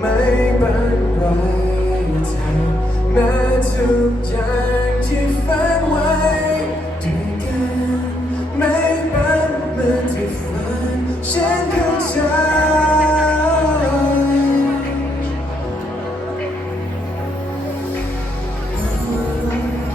ไม่เป็นไรเธอแม้ทุกอย่างที่ฝันไว้ด้วยกันไม่เป็นเหมือนที่ฝันฉันเข้าใจ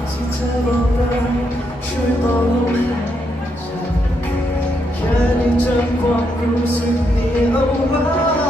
ที่เธอบอกไปช่วยบอกลงแค่ได้จำความรู้สึกนี้เอาไว้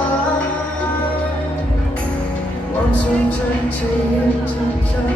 จำที่ยังจำฉัน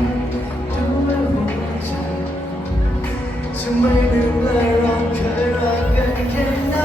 ด้วยหัวใจจะไม่ลืมเลยเราเคยรักกันแค่ไหน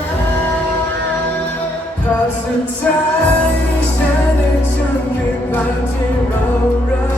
ภาพสุดท้ายที่ฉันได้จำคือภาพที่เรารัก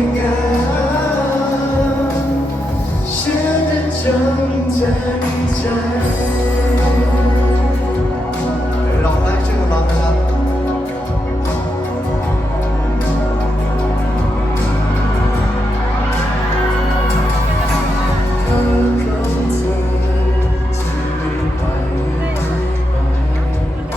วยงามฉั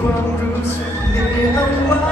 ความรู้สึกนี้เอาไว้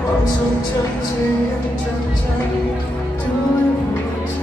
ความทรงจำที่ยังจำใจด้วยหัวใจ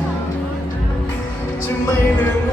จะไม่ลืม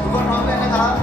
ทุกคนพร้อมกันครับ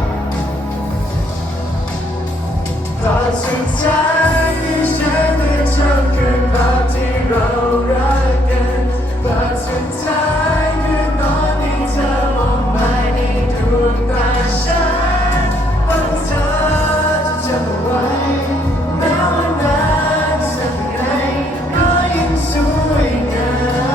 Cause it's time